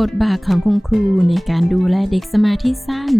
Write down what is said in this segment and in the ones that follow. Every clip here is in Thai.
บทบาทของคุณครูในการดูแลเด็กสมาธิสั้น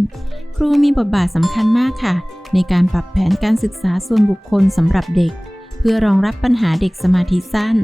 ครูมีบทบาทสำคัญมากค่ะ ในการปรับแผนการศึกษาส่วนบุคคลสำหรับเด็ก เพื่อรองรับปัญหาเด็กสมาธิสั้น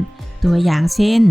ตัวอย่างเช่น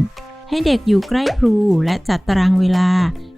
ให้เด็กอยู่ใกล้ครูและจัดตารางเวลา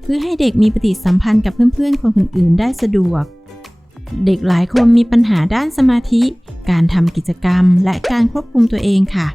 เพื่อให้เด็กมีปฏิสัมพันธ์กับเพื่อนๆคนอื่นๆ ได้สะดวก เด็กหลายคนมีปัญหาด้านสมาธิ การทำกิจกรรม และการควบคุมตัวเองค่ะ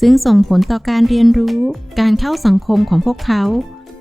ซึ่งส่งผลต่อการเรียนรู้ การเข้าสังคมของพวกเขา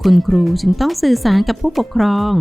คุณครูจึงต้องสื่อสารกับผู้ปกครอง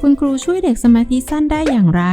คุณครูช่วยเด็กสมาธิสั้นได้อย่างไร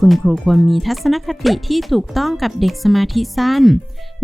คุณครูควรมีทัศนคติที่ถูกต้องกับเด็กสมาธิสั้น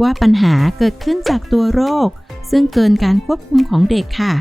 ว่าปัญหาเกิดขึ้นจากตัวโรค ซึ่งเกินการควบคุมของเด็กค่ะ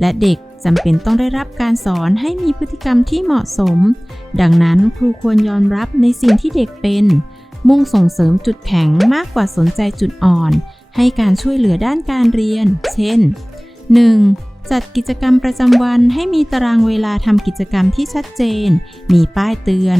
และเด็กจำเป็นต้องได้รับการสอนให้มีพฤติกรรมที่เหมาะสม ดังนั้นครูควรยอมรับในสิ่งที่เด็กเป็น มุ่งส่งเสริมจุดแข็งมากกว่าสนใจจุดอ่อน ให้การช่วยเหลือด้านการเรียน เช่น 1. จัดกิจกรรมประจำวันให้มีตารางเวลาทำกิจกรรมที่ชัดเจน มีป้ายเตือน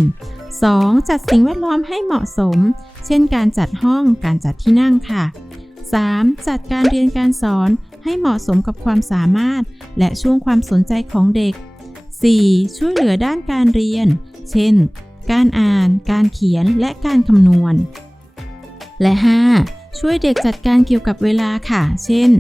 2. จัดสิ่งแวดล้อมให้เหมาะสม เช่นการจัดห้อง การจัดที่นั่งค่ะ 3. จัดการเรียนการสอนให้เหมาะสมกับความสามารถ และช่วงความสนใจของเด็ก 4. ช่วยเหลือด้านการเรียน เช่น การอ่าน การเขียน และการคำนวณ และ 5. ช่วยเด็กจัดการเกี่ยวกับเวลาค่ะ เช่น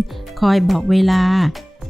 คอยบอกเวลา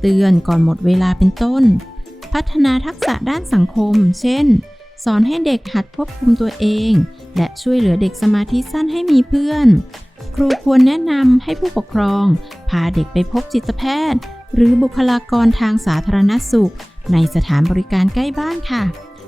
เตือนก่อนหมดเวลาเป็นต้น พัฒนาทักษะด้านสังคม เช่น สอนให้เด็กหัดควบคุมตัวเอง และช่วยเหลือเด็กสมาธิสั้นให้มีเพื่อน ครูควรแนะนำให้ผู้ปกครอง พาเด็กไปพบจิตแพทย์ หรือบุคลากรทางสาธารณสุข ในสถานบริการใกล้บ้านค่ะ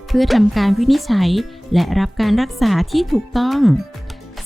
เพื่อทำการวินิจฉัย และรับการรักษาที่ถูกต้อง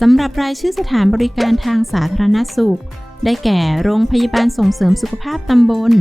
สำหรับรายชื่อสถานบริการทางสาธารณสุข ได้แก่โรงพยาบาลส่งเสริมสุขภาพตำบล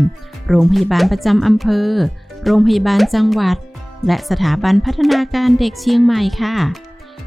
โรงพยาบาลประจำอำเภอ โรงพยาบาลจังหวัด และสถาบันพัฒนาการเด็กเชียงใหม่ค่ะ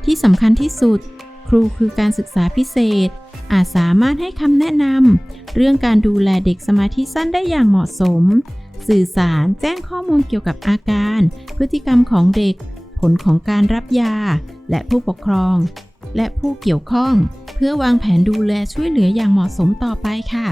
ที่สำคัญที่สุด ครูคือการศึกษาพิเศษ อาจสามารถให้คำแนะนำเรื่องการดูแลเด็กสมาธิสั้นได้อย่างเหมาะสม สื่อสารแจ้งข้อมูลเกี่ยวกับอาการ พฤติกรรมของเด็ก ผลของการรับยา และผู้ปกครอง และผู้เกี่ยวข้อง พื่อวางแผนดูแลช่วยเหลืออย่างเหมาะสมต่อไปค่ะ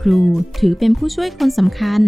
ครูถือเป็นผู้ช่วยคนสำคัญ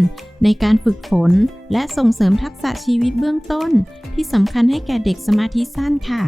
ในการฝึกฝน และส่งเสริมทักษะชีวิตเบื้องต้น ที่สำคัญให้แก่เด็กสมาธิสั้นค่ะ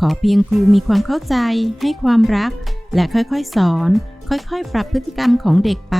ขอเพียงครูมีความเข้าใจ ให้ความรัก และค่อยๆสอน ค่อยๆ ปรับพฤติกรรมของเด็กไป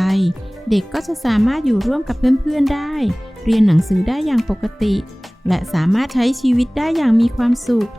เด็กก็จะสามารถอยู่ร่วมกับเพื่อนๆได้ เรียนหนังสือได้อย่างปกติ และสามารถใช้ชีวิตได้อย่างมีความสุข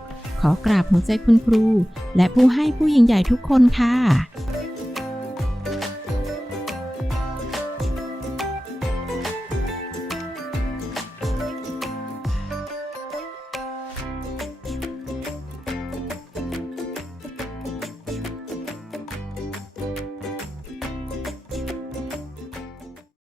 ขอกราบหัวใจคุณครู และผู้ให้ผู้ยิ่งใหญ่ทุกคนค่ะ